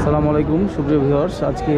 আসসালামু আলাইকুম, সুপ্রিয় ভিউয়ার্স। আজকে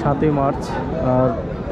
সাতই মার্চ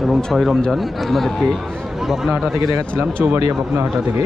এবং ছয় রমজান আপনাদেরকে বকনাহাটা থেকে দেখাচ্ছিলাম, চৌবাড়িয়া বকনাহাটা থেকে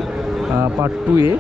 পার্ট টুয়ে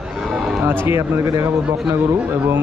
আজকে আপনাদেরকে দেখাবো বকনা গরু এবং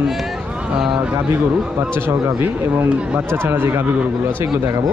গাভী গরু, বাচ্চা সহ গাভী এবং বাচ্চা ছাড়া যে গাভী গরুগুলো আছে, এগুলো দেখাবো।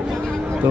তো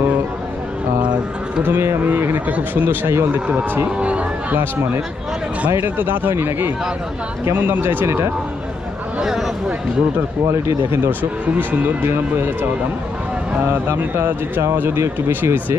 প্রথমে আমি এখানে একটা খুব সুন্দর শাহিওয়াল দেখতে পাচ্ছি ক্লাস মানের। ভাই, এটার তো দাঁত হয়নি নাকি? কেমন দাম চাইছেন এটা? গরুটার কোয়ালিটি দেখেন দর্শক খুবই সুন্দর বিরানব্বই হাজার চাওয়া দাম। দামটা যে চাওয়া যদিও একটু বেশি হয়েছে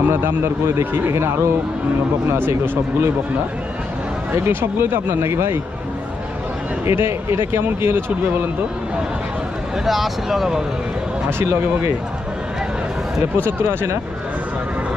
আমরা দাম দর করে দেখি। এখানে আরও বকনা আছে এগুলো সবগুলোই বকনা। এগুলো সবগুলোই তো আপনার নাকি ভাই? এটা এটা কেমন কি হলে ছুটবে বলেন তো? এটা আশি লগে পাবে আশির লগে বগে এটা পঁচাত্তর আসে না?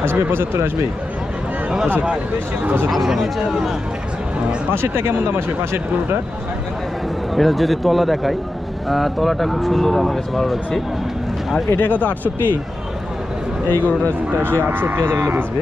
আসবে পঁচাত্তর আসবে? পঁচাত্তর পাশেরটা কেমন দাম আসবে? পাশের গরুটা এটা যদি তলা দেখাই তলাটা খুব সুন্দর আমার কাছে ভালো লাগছে। আর এটা কত আটষট্টি? এই গরুটা সে আটষট্টি হাজার হলে বেচবে।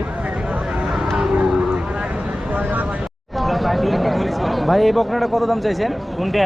ভাই এই বকনাটা কত দাম চাইছেন? কোনটা?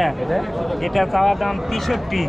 এটা? চাওয়ার দাম তেষট্টি।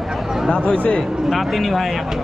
দাঁত হয়েছে? দাঁতিনি ভাই এখন।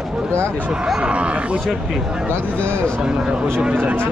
পঁয়ষট্টি। পঁয়ষট্টি চাইছে।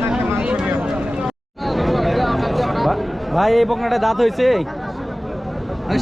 ভাই এই বকনাটা দাঁত হয়েছে।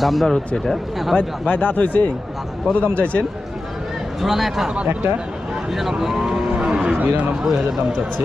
দামদার হচ্ছে এটা। ভাই ভাই দাঁত হয়েছে? কত দাম চাইছেন? একটা। বিরানব্বই হাজার দাম চাচ্ছে।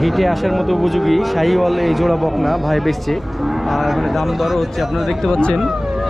হিটে আসার মতো উপযোগী শাহিওয়াল এই জোড়া বকনা ভাই বেচছে। আর মানে দাম দরও হচ্ছে আপনারা দেখতে পাচ্ছেন।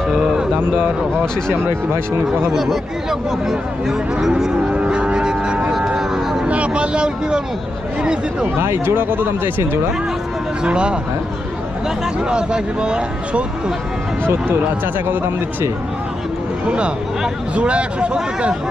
তো দাম দর হওয়া শেষে আমরা একটু ভাইয়ের সঙ্গে কথা বলব। না পারলে আর কি করব? কিনেছি তো। ভাই জোড়া কত দাম চাইছেন জোড়া? জোড়া? হ্যাঁ জোড়া চাইছি বাবা সত্তর। সত্তর। আর চাচা কত দাম দিচ্ছে? জোড়া একশো সত্তর চাইছি।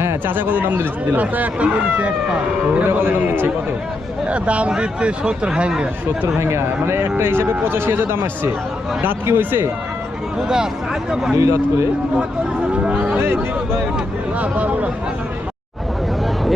হ্যাঁ চাচা কত দাম দিল দিল? একটা বলেছে একটা। ওটা কত দাম দিচ্ছে? কত? দাম দিচ্ছে সত্তর ভাঙ্গে। সত্তর ভাঙ্গা। মানে একটা হিসাবে পঁচাশি হাজার দাম আসছে। দাঁত কি হয়েছে? দুই দাঁত করে।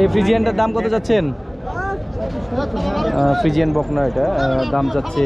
এই ফ্রিজিয়ানটার দাম কত যাচ্ছেন? ফ্রিজিয়ান বকনা এটা দাম যাচ্ছে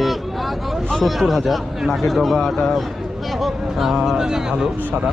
সত্তর হাজার। নাকের ডগাটা ভালো সাদা।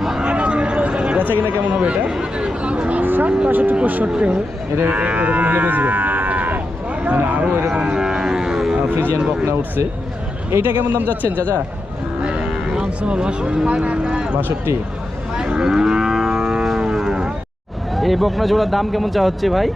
বেচা কিনা কেমন হবে এটা? ষাট পঁয়ষট্টি পঁয়ষট্টি হবে। এটা এরকম হলে বেচবেন। মানে আরও এরকম ফ্রিজিয়ান বকনা উঠছে। এইটা কেমন দাম যাচ্ছেন চাচা? বাষট্টি। এই বকনা জোড়ার দাম কেমন চা হচ্ছে ভাই?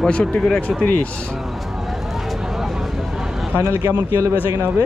পঁয়ষট্টি করে একশো তিরিশ। ফাইনাল কেমন কি হলে বেচা কিনা হবে?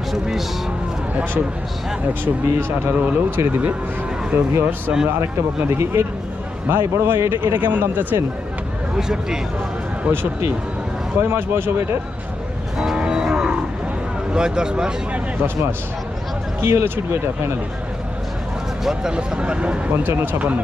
একশো বিশ। একশো বিশ আঠারো হলেও ছেড়ে দিবে। তো ভিওর্স আমরা আরেকটা বকনা দেখি। এই ভাই বড় ভাই এটা এটা কেমন দাম চাচ্ছেন? পঁয়ষট্টি। পঁয়ষট্টি। কয় মাস বয়স হবে এটা নয় দশ মাস। দশ মাস। কী হলে ছুটবে এটা ফাইনালি পঞ্চান্ন ছাপান্ন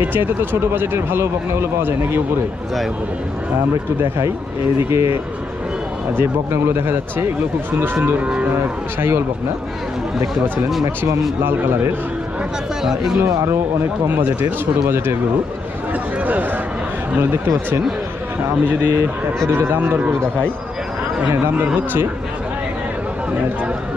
এর চাইতে তো ছোটো বাজেটের ভালো বকনাগুলো পাওয়া যায় নাকি উপরে? যায় উপরে। আমরা একটু দেখাই। এদিকে যে বকনাগুলো দেখা যাচ্ছে এগুলো খুব সুন্দর সুন্দর শাহিওয়াল বকনা। দেখতে পাচ্ছিলেন ম্যাক্সিমাম লাল কালারের। এগুলো আরও অনেক কম বাজেটের ছোট বাজেটের গরু। আপনারা দেখতে পাচ্ছেন আমি যদি একটা দুটো দাম দর করে দেখাই। এখানে দাম দর হচ্ছে।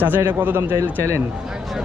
চাচা এটা কত দাম চাইল চাইলেন?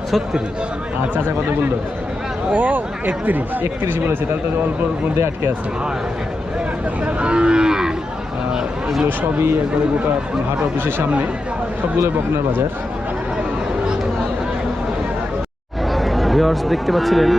ছত্রিশ। আর চাচা কত বলল? ও একত্রিশ। একত্রিশ বলেছে তাহলে তো অল্পর মধ্যে আটকে আছে। এগুলো সবই একবারে গোটা হাট অফিসের সামনে সবগুলো বকনার বাজার। ভিওর্স দেখতে পাচ্ছিলেন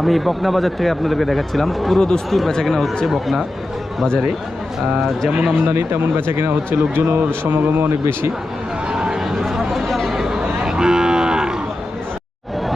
আমি বকনা বাজার থেকে আপনাদেরকে দেখাচ্ছিলাম। পুরো দস্তুর বেচা কেনা হচ্ছে বকনা বাজারে। যেমন আমদানি তেমন বেচা কেনা হচ্ছে লোকজনের সমাগমও অনেক বেশি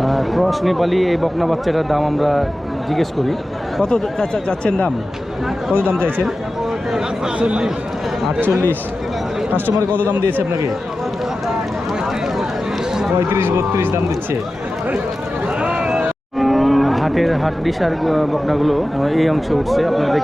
আহ, ক্রস নেপালি এই বকনা বাচ্চাটার দাম আমরা জিজ্ঞেস করি। কত চাচ্ছেন দাম? কত দাম চাইছেন? আটচল্লিশ। কাস্টমার কত দাম দিয়েছে আপনাকে? পঁয়ত্রিশ, বত্রিশ দাম দিচ্ছে। হাটের হাট ডিসার বকনাগুলো এই অংশে উঠছে। আপনাদের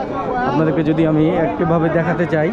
আপনাদেরকে যদি আমি একভাবে দেখাতে চাই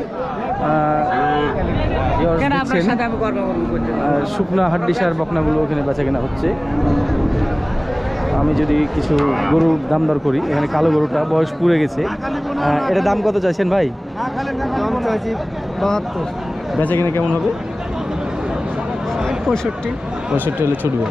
শুকনা হাড্ডিসার বকনাগুলো ওখানে বেচা কেনা হচ্ছে। আমি যদি কিছু গরুর দাম দর করি এখানে কালো গরুটা বয়স পুড়ে গেছে। এটা দাম কত চাইছেন ভাই? বেচা কিনা কেমন হবে? পঁয়ষট্টি। পঁয়ষট্টি হলে ছুটবে।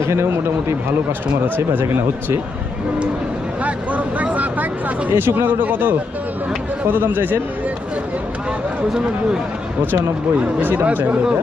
এখানেও মোটামুটি ভালো কাস্টমার আছে বেচা কেনা হচ্ছে। এই শুকনা দুটো কত? কত দাম চাইছেন? পঁচানব্বই। বেশি দাম চাইলো এটা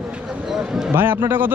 ভাই আপনারটা কত?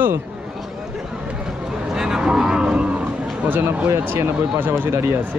পঁচানব্বই আর ছিয়ানব্বই পাশাপাশি দাঁড়িয়ে আছে।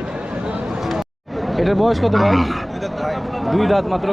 এটার বয়স কত ভাই? দুই দাঁত মাত্র।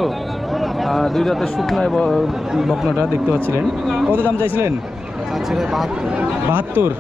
দুই দাঁতের শুকনায় বকনাটা দেখতে পাচ্ছিলেন। কত দাম চাইছিলেন? বাহাত্তর।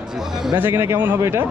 বেচা কিনা কেমন হবে এটা?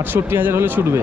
আটষট্টি হাজার হলে ছুটবে।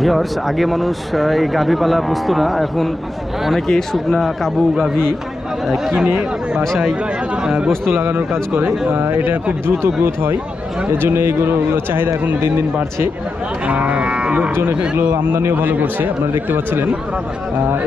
ভিওর্স আগে মানুষ এই গাভী পালা পুষতো না। এখন অনেকে শুকনা কাবু গাভী কিনে বাসায় গোস্ত লাগানোর কাজ করে। এটা খুব দ্রুত গ্রোথ হয়। এর জন্য এইগুলো চাহিদা এখন দিন দিন বাড়ছে। লোকজন এগুলো আমদানিও ভালো করছে আপনারা দেখতে পাচ্ছিলেন।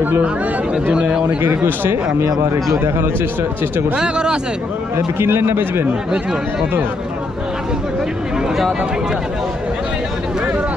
এগুলোর এর জন্য অনেকে রিকোয়েস্টে আমি আবার এগুলো দেখানোর চেষ্টা চেষ্টা করছি। এটা কিনলেন না বেচবেন? বেচবো। কত?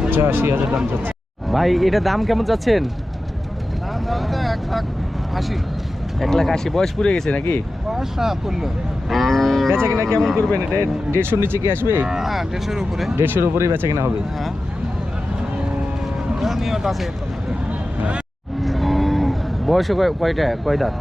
পঁচাশি হাজার দাম যাচ্ছে ভাই এটা দাম কেমন যাচ্ছেন এক লাখ আশি। বয়স পুড়ে গেছে নাকি? পড়ল। বেচা কিনা কেমন করবেন এটা? দেড়শোর নিচে কি আসবে? হ্যাঁ দেড়শোর উপরে। দেড়শোর উপরেই বেচা কিনা হবে। হ্যাঁ। বয়স কয়টা? কয় দাঁত?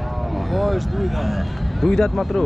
বয়স দুই দাম দুই দাঁত মাত্র?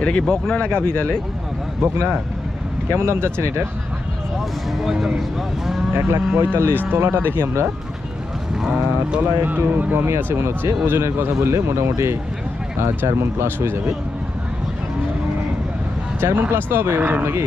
এটা কি বকনা না গাভী তাহলে? বকনা কেমন দাম যাচ্ছেন এটার? এক লাখ পঁয়তাল্লিশ। তলাটা দেখি আমরা। তলায় একটু কমই আছে মনে হচ্ছে। ওজনের কথা বললে মোটামুটি চার মন প্লাস হয়ে যাবে। চার মন প্লাস তো হবে ওজন নাকি?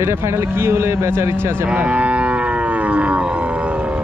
এটা ফাইনালি কি হলে বেচার ইচ্ছা আছে আপনার?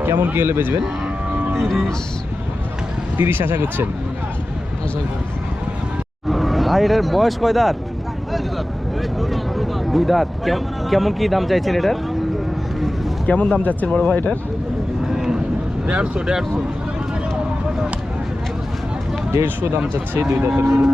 কেমন কি হলে বেচবেন? তিরিশ। তিরিশ আশা করছেন? ভাই এটার বয়স কয় দাঁত? দুই দাঁত। কেম- কেমন কি দাম চাইছেন এটার? কেমন দাম চাচ্ছেন বড় ভাই এটার? দেড়শো দেড়শো। দেড়শো দাম চাচ্ছে দুই দাঁতের গরু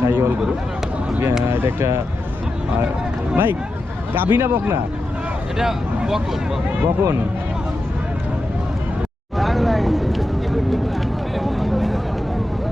সাইওয়াল গরু। এটা একটা ভাই গাভী না বক না এটা বকন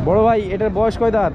বড় ভাই এটার বয়স কয় দাঁত?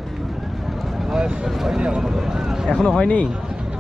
এখনও হয়নি?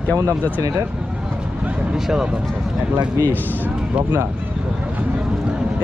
কেমন দাম চাচ্ছেন এটার? বিশ হাজার দাম এক লাখ বিশ। বকনা।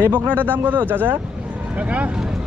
এই বকনাটার দাম কত চাচা?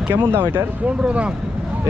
কেমন দাম এটার? পনেরো দাম।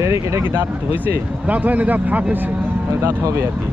এর এটা কি দাঁত হয়েছে? দাঁত হয়নি দাঁত ফাঁক হয়েছে। মানে দাঁত হবে আর কি।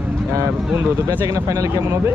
পনেরো তো বেচা কিনা ফাইনালি কেমন হবে?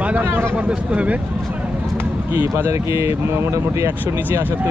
বাজার পর ব্যস্ত হবে। কি বাজারে কি মোটামুটি একশোর নিচে আসার তো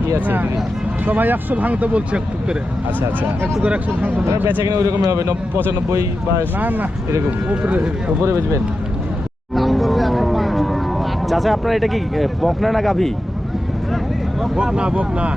কি আছে সবাই একশো ভাঙতে বলছে একটু করে। আচ্ছা আচ্ছা। একটু করে একশো ভাঙতে। বেচা কিনা ওই রকমই হবে নব- পঁচানব্বই বা না না এরকম। উপরে উপরে বেচবেন? চাচা আপনার এটা কি বকনা না গাভী? বক না বক না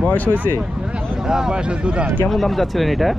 বয়স হয়েছে? বয়সে দু কেমন দাম চাচ্ছিলেন এটা?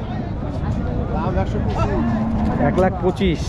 এক লাখ পঁচিশ।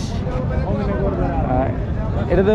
এটা তো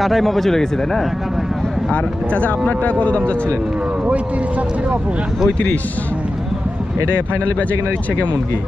কাটাই মাপে চলে গেছে তাই না? আর চাচা আপনারটা কত দাম চাচ্ছিলেন? পঁয়ত্রিশ এটা ফাইনালি বেচে কেনার ইচ্ছা কেমন কি?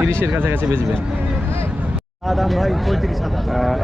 তিরিশের কাছাকাছি। বেচবেন। দাম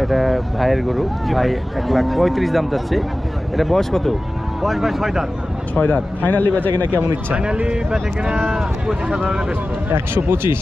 এটা ভাইয়ের গরু। ভাই। এক লাখ পঁয়ত্রিশ দাম চাচ্ছে। এটা বয়স কত? বয়স ভাই ছয় দাঁত। ছয় দাঁত। ফাইনালি বেচা কিনা কেমন ইচ্ছা? ফাইনালি বেচে কিনা পঁচিশ হাজার একশো পঁচিশ।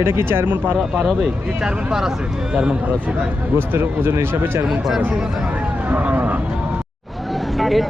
এটা কি চার মন পার পার হবে? চার মন পার আছে। চার মন পার আছে। গোস্তের ওজনের হিসাবে চার মন পার আছে।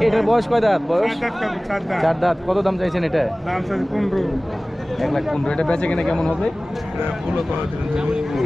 এটার বয়স কয় দাঁত? বয়স? চার দাঁত। কত দাম চাইছেন এটা? দাম পনেরো। এক লাখ পনেরো এটা বেচে কিনা কেমন হবে?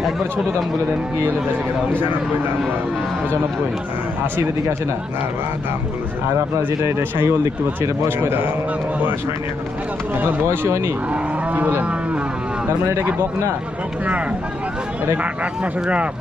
একবার ছোট দাম বলে দেন কি হলে বেচে কিনা হবে? পঁচানব্বই। আশির দিকে আসে না? আর আপনার যেটা এটা শাহিওয়াল দেখতে পাচ্ছি এটা বয়স কয় দাঁত বয়স হয়নি এখন আপনার বয়সই হয়নি? কি বলেন? তার মানে এটা কি বক না? এটা কি আট মাসের গাপ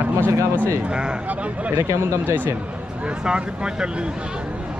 আট মাসের গাব আছে? এটা কেমন দাম চাইছেন?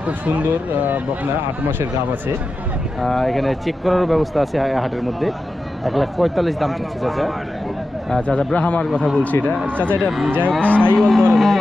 খুব সুন্দর বকনা আট মাসের গাব আছে। এখানে চেক করারও ব্যবস্থা আছে হাটের মধ্যে। এক লাখ পঁয়তাল্লিশ দাম চাচ্ছে চাচা। চাচা ব্রাহ্মার কথা বলছি এটা। চাচা এটা যাই হোক ধরা।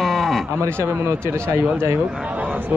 আমার হিসাবে মনে হচ্ছে এটা শাহিওয়াল যাই হোক। তো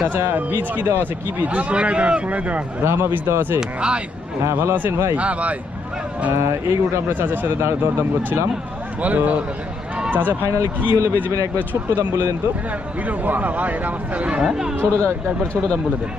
চাচা বীজ কি দেওয়া আছে? কি বীজ? ব্রাহ্মা বীজ দেওয়া আছে? হ্যাঁ ভালো আছেন ভাই? হ্যাঁ আহ, এই গরুটা আমরা চাচার সাথে দরদাম করছিলাম। তো চাচা। ফাইনালি কি হলে বেচবেন? একবার ছোট্ট দাম বলে দেন তো। হ্যাঁ? ছোট দাম একবার ছোট দাম বলে দেন।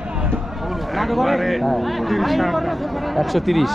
একশো তিরিশ।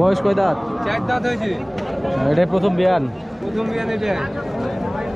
বয়স কয় দাঁত? এটাই প্রথম বিয়ান।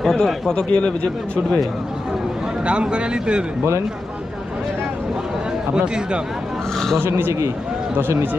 কত কত কি হলে যে ছুটবে? দাম করে নিতে হবে। বলেন। আপনার দশের নিচে কি? দশের নিচে?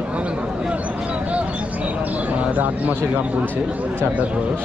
আর আট মাসের গাম বলছে চার দাঁত বয়স।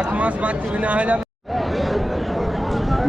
আট মাস বাচ্চা না হয়ে যাবে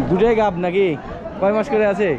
দুটাই গাব নাকি? কয় মাস করে আছে?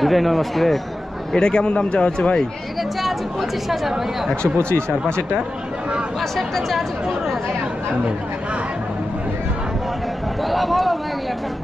দুটাই নয় মাস করে এটা কেমন দাম চাওয়া হচ্ছে ভাই? চা একশো পঁচিশ আর পাশেরটা? চা।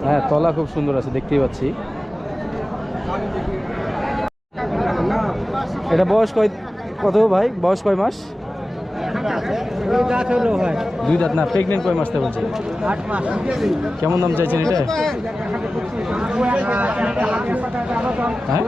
হ্যাঁ তলা খুব সুন্দর আছে দেখতেই পাচ্ছি। এটা বয়স কয় কত ভাই? বয়স কয় মাস? দুই দাঁত না প্রেগনেন্ট কয় মাস তা বলছি? কেমন দাম চাইছেন এটা? হ্যাঁ?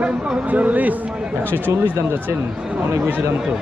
চল্লিশ। একশো চল্লিশ দাম যাচ্ছেন অনেক বেশি দাম তো।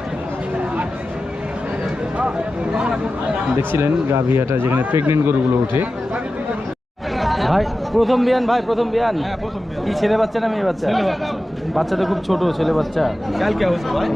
দেখছিলেন গাভিয়াটা যেখানে প্রেগনেন্ট গরুগুলো ওঠে। ভাই প্রথম বিয়ান ভাই প্রথম বিয়ান। কি ছেলে বাচ্চা না মেয়ে বাচ্চা? বাচ্চা। তো খুব ছোট ছেলে বাচ্চা।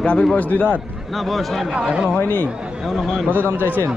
গাভীর বয়স দুই দাঁত? না বয়স হয়নি। এখনও হয়নি? এখনও হয়নি। কত দাম চাইছেন?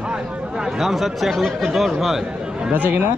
দাম চাচ্ছে এক লক্ষ দশ ভাই। বেচে কিনা?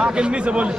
লাখের নিচে বলিস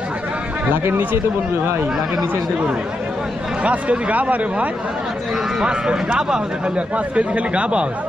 লাখের নিচেই তো বলবে ভাই লাখের নিচে দিতে করবে পাঁচ কেজি গা বারে ভাই। পাঁচ কেজি গা বা হচ্ছে খালি পাঁচ কেজি খালি গা বা হচ্ছে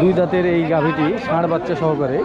দুই দাঁতের এই গাভীটি ষাঁড় বাচ্চা সহকারে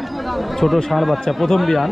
ছোট ষাঁড় বাচ্চা প্রথম বিয়ান।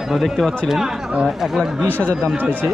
আপনারা দেখতে পাচ্ছিলেন এক লাখ বিশ হাজার দাম চাইছে।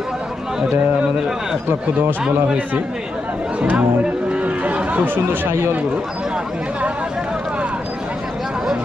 এটা আমাদের এক লক্ষ দশ বলা হয়েছে। খুব সুন্দর শাহিওয়াল গরু।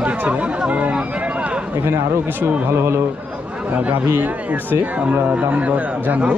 দেখছিলেন। এবং এখানে আরও কিছু ভালো ভালো গাভী উঠছে। আমরা দাম দর জানব।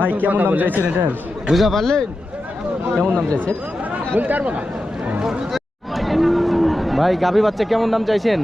ভাই কেমন দাম চাইছেন এটার? বুঝতে পারলেন? কেমন দাম চাইছেন? বলতে পারব না। ভাই গাভী বাচ্চা কেমন দাম চাইছেন?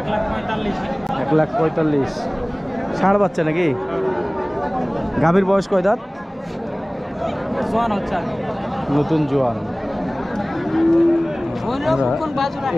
এক লাখ পঁয়তাল্লিশ। এক লাখ পঁয়তাল্লিশ। ষাঁড় বাচ্চা নাকি? গাভীর বয়স কয় দাঁত? সোয়ান হচ্ছে নতুন জোয়ান।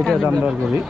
এটা দাম দর করি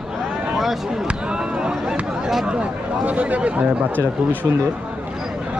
হ্যাঁ, বাচ্চাটা খুবই সুন্দর।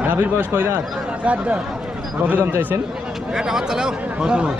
গাভীর বয়স কয় দাঁত? কত দাম চাইছেন?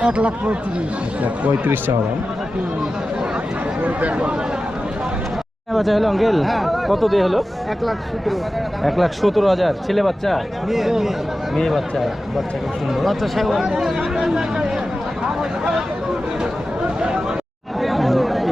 এক লাখ পঁয়ত্রিশ। পঁয়ত্রিশ চাওয়া দাম। বাচ্চা হলো আঙ্কেল? কত দিয়ে হলো? এক লাখ সতেরো এক লাখ সতেরো হাজার। ছেলে বাচ্চা? মেয়ে বাচ্চা। বাচ্চা খুব সুন্দর। বাচ্চা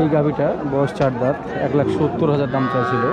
এই গাভিটা বয়স চার দাঁত এক লাখ সত্তর হাজার দাম চাইছিল।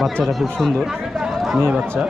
বাচ্চাটা খুব সুন্দর মেয়ে বাচ্চা।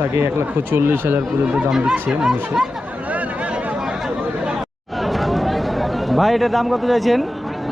তাকে এক লক্ষ চল্লিশ হাজার পর্যন্ত দাম দিচ্ছে মানুষে। ভাই এটার দাম কত চাইছেন?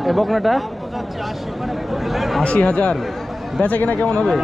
এ বকনাটা? আশি হাজার। বেচা কিনা কেমন হবে?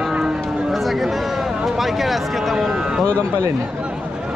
কত দাম পাইলেন?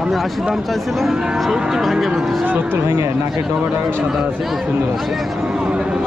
আমি আশি দাম চাইছিলাম সত্তর ভাঙ্গে সত্তর ভেঙে নাকের ডগাটা সাদা আছে খুব সুন্দর আছে।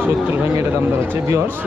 সত্তর ভেঙে এটা দাম দর হচ্ছে। বিয়র্স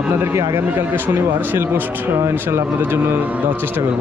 আপনাদেরকে আগামীকালকে শনিবার সেল পোস্ট ইনশাল্লাহ আপনাদের জন্য দেওয়ার চেষ্টা করব।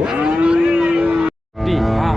হ্যাঁ।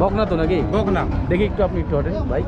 বকনা তো নাকি? বকনা। দেখি একটু আপনি একটু হটেন ভাই।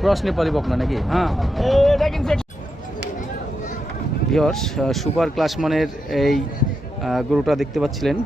ক্রস নেপালি বকনা নাকি? হ্যাঁ। ভিওর্স সুপার ক্লাস মানের এই গরুটা দেখতে পাচ্ছিলেন।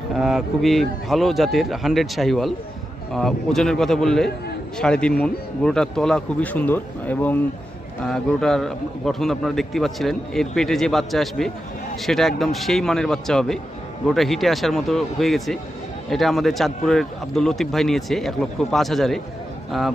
খুবই ভালো জাতের হান্ড্রেড শাহিওয়াল। ওজনের কথা বললে সাড়ে তিন মন। গরুটার তলা খুবই সুন্দর এবং গরুটার গঠন আপনারা দেখতে পাচ্ছিলেন। এর পেটে যে বাচ্চা আসবে সেটা একদম সেই মানের বাচ্চা হবে। গরুটা হিটে আসার মতো হয়ে গেছে। এটা আমাদের চাঁদপুরের আব্দুল লতিফ ভাই নিয়েছে এক লক্ষ পাঁচ হাজারে।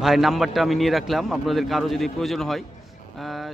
ভাইয়ের নাম্বারটা আমি নিয়ে রাখলাম। আপনাদের কারও যদি প্রয়োজন হয়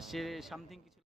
সে সামথিং